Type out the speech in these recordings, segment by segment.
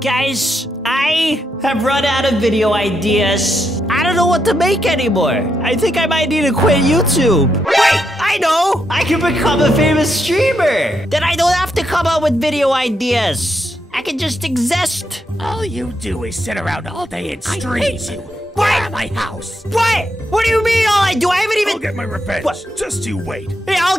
Guys, I have run out of video ideas. I don't know what to make anymore. I think I might need to quit YouTube. Wait, I know! I can become a famous streamer. Then I don't have to come up with video ideas. I can just exist. All you do is sit around all day and stream. I hate you. What? Out of my house. What? What do you mean all I do? I haven't even... I'll get my revenge. What? Just you wait. Hey, I'll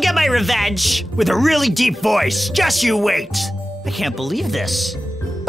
get my revenge with a really deep voice. Just you wait. I can't believe this.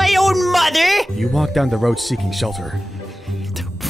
My own mother? You walk down the road seeking shelter.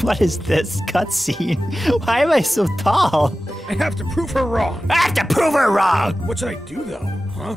What is this cutscene? Why am I so tall? I have to prove her wrong. I have to prove her wrong. What should I do though? Huh?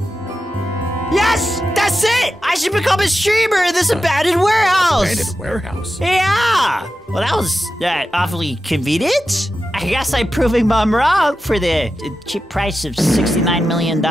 Yes, that's it. I should become a streamer in this abandoned warehouse. Abandoned warehouse. Yeah. Well, that was uh, awfully convenient. I guess I'm proving mom wrong for the uh, cheap price of $69 million.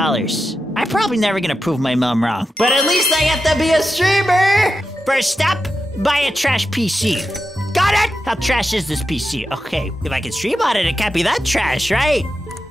I'm probably never gonna prove my mom wrong, but at least I get to be a streamer. First step, buy a trash PC. Got it? How trash is this PC? Okay, if I can stream on it, it can't be that trash, right?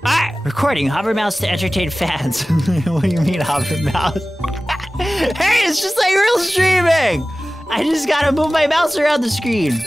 Alright, recording hover mouse to entertain fans. what do you mean hover mouse? hey, it's just like real streaming! I just gotta move my mouse around the screen.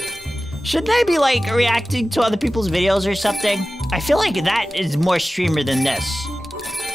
Shouldn't I be like reacting to other people's videos or something? I feel like that is more streamer than this.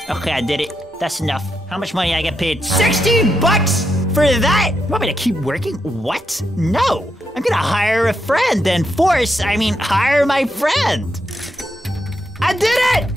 Okay, I did it. That's enough. How much money I get paid? 16 bucks for that? You want me to keep working? What? No. I'm gonna hire a friend and force, I mean, hire my friend. I did it!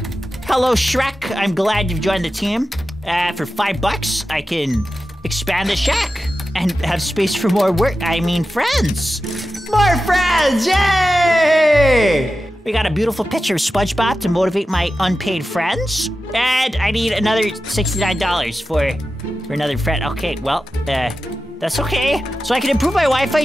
Hello, Shrek. I'm glad you've joined the team. Uh, for five bucks, I can expand the shack and have space for more work. I mean, friends. More friends! Yay! We got a beautiful picture of SpongeBob to motivate my unpaid friends. And I need another $69 for, for another friend. Okay, well, uh, that's okay. So I can improve my Wi-Fi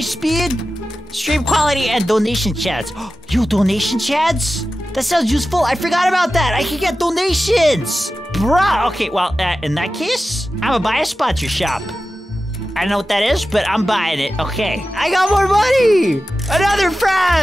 speed, stream quality, and donation chats. Yo, donation chats? That sounds useful. I forgot about that. I can get donations. Bruh. Okay, well, uh, in that case, I'm gonna buy a sponsor shop. I don't know what that is, but I'm buying it. Okay. I got more money!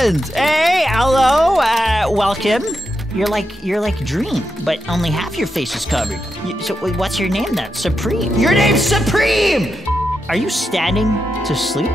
Friend! Hey, hello, uh, welcome. You're like, you're like Dream, but only half your face is covered. You, so wait, what's your name then? Supreme. Your name's Supreme! Are you standing to sleep?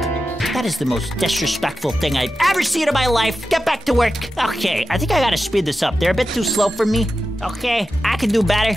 That is the most disrespectful thing I've ever seen in my life. Get back to work. Okay, I think I gotta speed this up. They're a bit too slow for me. Okay, I can do better.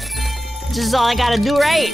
This is all I gotta do, right?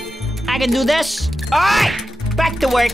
I can do this. All right, back to work.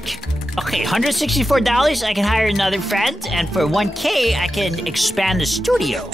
Okay, $164, I can hire another friend, and for 1K, I can expand the studio,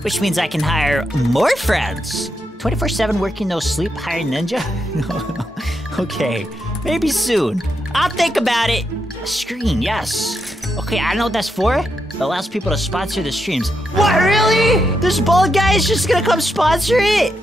which means I can hire more friends. 24-7 working no sleep, hire ninja? okay, maybe soon. I'll think about it. A screen, yes. Okay, I don't know what that's for. It allows people to sponsor the streams. What, really? This bald guy is just gonna come sponsor it?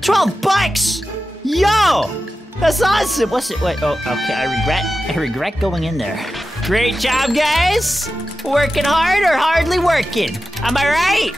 12 bucks! Yo! That's awesome! What's it? Wait, oh, okay, I regret, I regret going in there. Great job, guys! Working hard or hardly working? Am I right?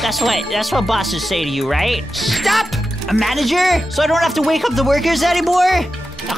That's what, that's what bosses say to you, right? Stop! A manager? So I don't have to wake up the workers anymore?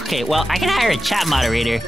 Okay, well, I can hire a chat moderator.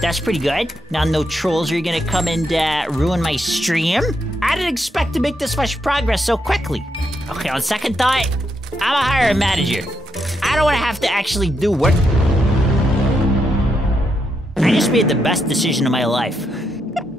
That's pretty good. Now no trolls are gonna come and uh, ruin my stream. I didn't expect to make this much progress so quickly. Okay, on second thought, I'm gonna hire a manager. I don't wanna have to actually do work. I just made the best decision of my life.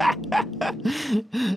I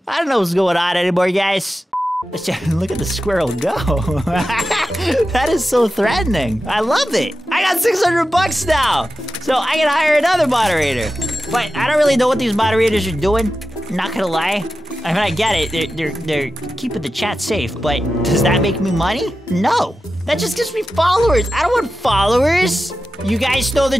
don't know what's going on anymore, guys. Look at the squirrel go. that is so threatening. I love it. I got 600 bucks now. So I can hire another moderator. But I don't really know what these moderators are doing. Not gonna lie. I mean, I get it. They're, they're, they're keeping the chat safe, but does that make me money? No. That just gives me followers. I don't want followers. You guys know the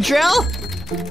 drill?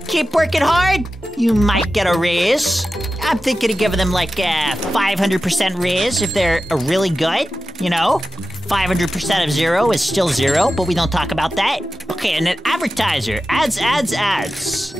Keep working hard. You might get a raise. I'm thinking of giving them like a 500% raise if they're uh, really good. You know, 500% of zero is still zero, but we don't talk about that. Okay, and an advertiser. Ads, ads, ads.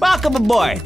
Welcome aboard.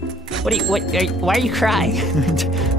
What are you, what, are, why are you crying?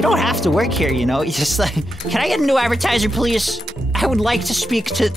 you don't have to work here, you know. You just like, can I get a new advertiser, please? I would like to speak to.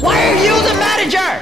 why are you the manager?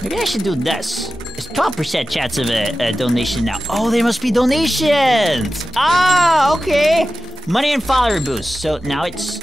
Maybe I should do this. It's 12% chance of a, a donation now. Oh, there must be donations. Ah, okay. Money and follower boost. So now it's.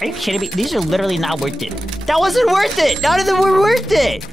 Are you kidding me? These are literally not worth it. That wasn't worth it. None of them were worth it.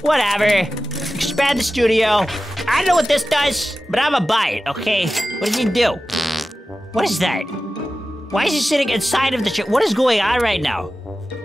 Whatever. Expand the studio. I don't know what this does, but I'm gonna buy it, okay? What does he do? What is that? Why is he sitting inside of the chair? What is going on right now?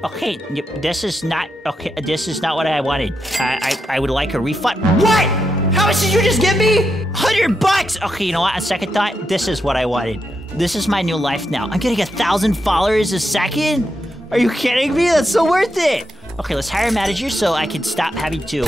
Okay, this is not, okay, this is not what I wanted. I, I, I would like a refund. What? How much did you just give me? 100 bucks! Okay, you know what? On second thought, this is what I wanted. This is my new life now. I'm getting a thousand followers a second? Are you kidding me? That's so worth it. Okay, let's hire a manager so I can stop having to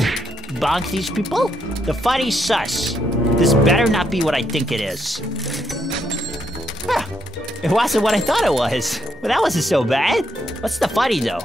bonk these people. The funny sus. This better not be what I think it is. Huh. It wasn't what I thought it was. But that wasn't so bad. What's the funny though?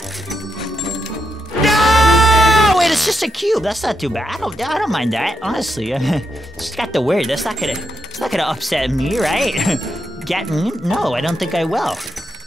No! Wait, it's just a cube. That's not too bad. I don't. I don't mind that. Honestly, just got the word. That's not gonna. It's not gonna upset me, right? Get me? No, I don't think I will.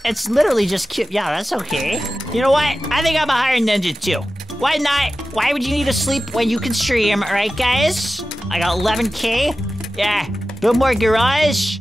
It's literally just cute. Yeah, that's okay. You know what? I think I'm a hire ninja too. Why not? Why would you need to sleep when you can stream, alright guys? I got 11k. Yeah. Build more garage.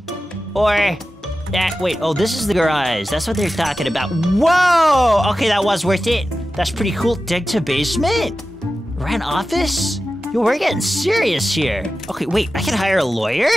Or wait, oh, this is the garage. That's what they're talking about. Whoa! Okay, that was worth it. That's pretty cool. Dig to basement? Rent office? Yo, we're getting serious here. Okay, wait, I can hire a lawyer?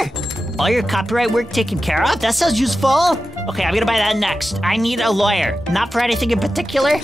All your copyright work taken care of? That sounds useful. Okay, I'm gonna buy that next. I need a lawyer. Not for anything in particular.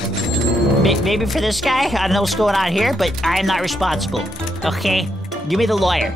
May- maybe for this guy. I don't know what's going on here, but I am not responsible. Okay, give me the lawyer.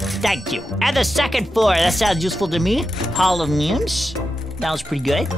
Thank you. And the second floor. That sounds useful to me. Hall of Memes. That was pretty good.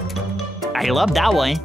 I love that one.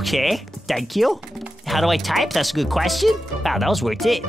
Okay, thank you. How do I type? That's a good question. Wow, that was worth it.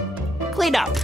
Clean up.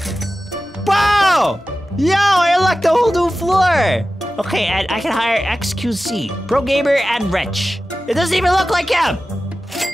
Wow! Yo, I unlocked the whole new floor. Okay, and I can hire XQC, Pro Gamer, and Rich. It doesn't even look like him.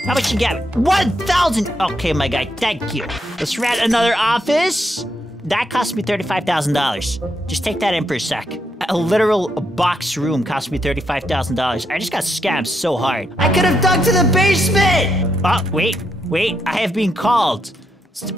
How much you get? 1,000! Okay, my guy, thank you. Let's rent another office. That cost me $35,000. Just take that in for a sec. A literal box room cost me $35,000. I just got scammed so hard. I could have dug to the basement! Oh, wait, wait, I have been called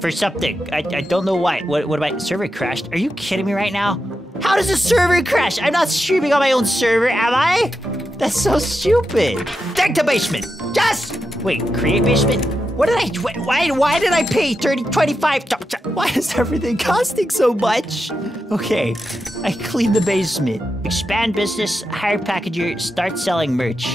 for something. I, I don't know why. What, what about server crashed? Are you kidding me right now? How does a server crash? I'm not streaming on my own server, am I? That's so stupid. Dig to basement. Just wait. Create basement. What did I? Why? Why did I pay 30, 25? Why is everything costing so much? Okay, I clean the basement. Expand business. Hire packager. Start selling merch.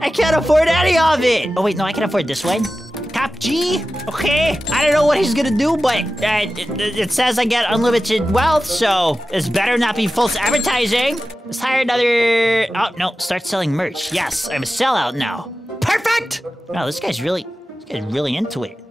I can't afford any of it. Oh wait, no, I can afford this one. Top G? Okay. I don't know what he's gonna do, but uh, it, it says I get unlimited wealth, so it's better not be false advertising. Let's hire another. Oh, no. Start selling merch. Yes, I'm a sellout now. Perfect! Wow, this guy's really. Guy's really into it.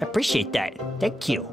I appreciate that. Thank you.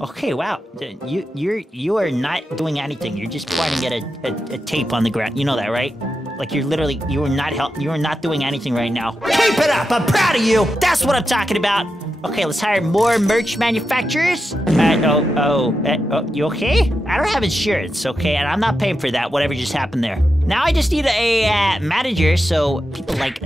Okay, wow. D- You you're you are not doing anything. You're just pointing at a, a, a tape on the ground. You know that, right? Like you're literally you are not help you are not doing anything right now. Keep it up. I'm proud of you. That's what I'm talking about. Okay, let's hire more merch manufacturers. Uh, oh, oh, uh, oh, you okay? I don't have insurance, okay, and I'm not paying for that. Whatever just happened there. Now I just need a uh, manager, so people like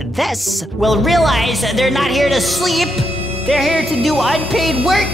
this will realize they're not here to sleep. They're here to do unpaid work.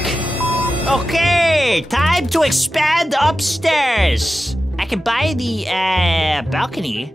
Okay, time to expand upstairs. I can buy the uh, balcony,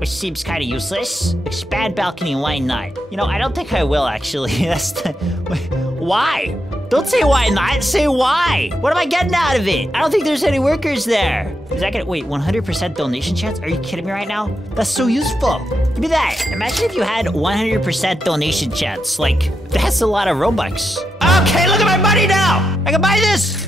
which seems kind of useless. Expand balcony, why not? You know, I don't think I will actually. That's the, why? Don't say why not. Say why. What am I getting out of it? I don't think there's any workers there. Is that gonna wait? 100% donation chance? Are you kidding me right now? That's so useful. Give me that. Imagine if you had 100% donation chance. Like that's a lot of robux. Okay, look at my money now. I can buy this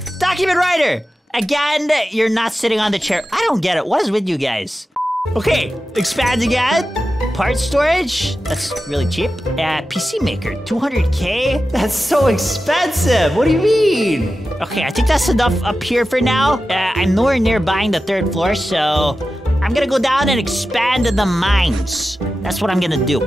document writer. Again, you're not sitting on the chair. I don't get it. What is with you guys? Okay, expand again. Part storage, that's really cheap. Uh, PC Maker, 200k? That's so expensive. What do you mean? Okay, I think that's enough up here for now. Uh, I'm nowhere near buying the third floor, so I'm gonna go down and expand the mines. That's what I'm gonna do.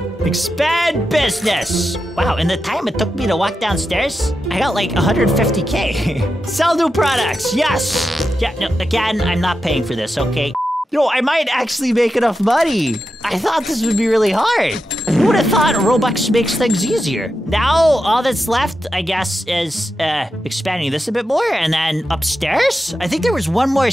Expand business. Wow, in the time it took me to walk downstairs, I got like 150k. Sell new products, yes. Yeah, no, again, I'm not paying for this, okay? No, I might actually make enough money. I thought this would be really hard. Who would have thought Robux makes things easier? Now, all that's left, I guess, is uh, expanding this a bit more, and then upstairs? I think there was one more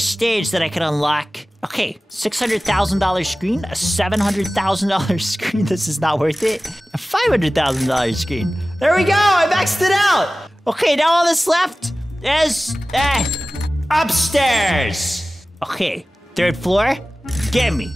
stage that I could unlock. Okay, $600,000 screen, a $700,000 screen. This is not worth it. A $500,000 screen. There we go, I maxed it out. Okay, now all that's left is uh, upstairs. Okay, third floor. Get me.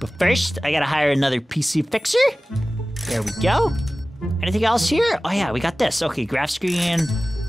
But first, I gotta hire another PC fixer. There we go. Anything else here? Oh yeah, we got this. Okay, graph screen.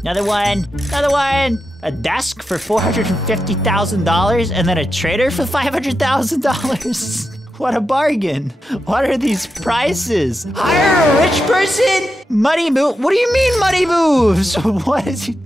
Another one. Another one. A desk for four hundred and then a trader for five hundred thousand dollars. What a bargain. What are these prices? Hire a rich person? Money move. What do you mean money moves? What is he?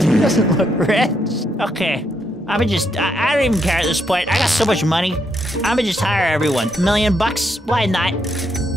He doesn't look rich. Okay. I'm gonna just, I, I don't even care at this point. I got so much money. I'm gonna just hire everyone. A million bucks? Why not?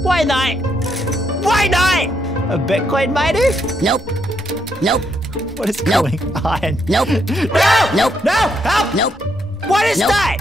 Why not? Why not? A Bitcoin miner? Nope. Nope. What is Nope. going on? Nope. No! Nope. No! Help! Nope. What is Nope. that?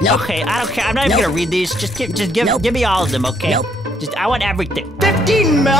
Nope. Okay, I don't care. I'm not even Nope. gonna read these. Just give, just give, Nope. give me all of them, okay? Nope. Just, I want everything. 15 mil?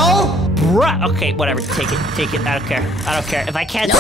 Bruh. Okay, whatever. Take it. Take it. I don't care. I don't care. If I can't.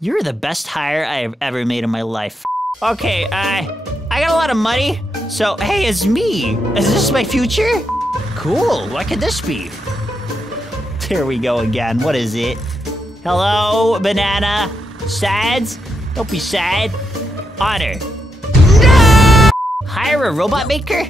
You're the best hire I have ever made in my life. Okay, uh, I got a lot of money. So, hey, it's me. Is this my future? Cool. What could this be? There we go again. What is it? Hello, banana. Sads? Don't be sad. Honor. No! Hire a robot maker?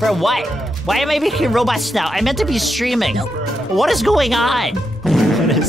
For what? Why am I making robots now? I meant to be streaming. What is going on?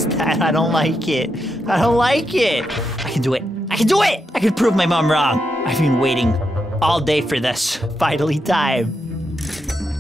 That? I don't like it. I don't like it. I can do it. I can do it! I can prove my mom wrong. I've been waiting all day for this. Finally time.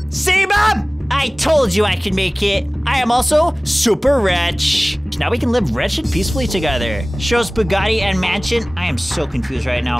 See, Mom? I told you I could make it. I am also super rich. Now we can live rich and peacefully together. Shows Bugatti and mansion. I am so confused right now.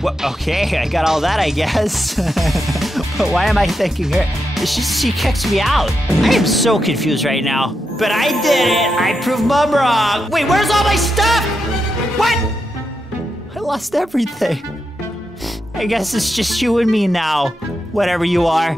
What? Okay, I got all that, I guess. but why am I thanking her? She, she kicked me out. I am so confused right now. But I did it. I proved mom wrong. Wait, where's all my stuff? What? I lost everything. I guess it's just you and me now. Whatever you are.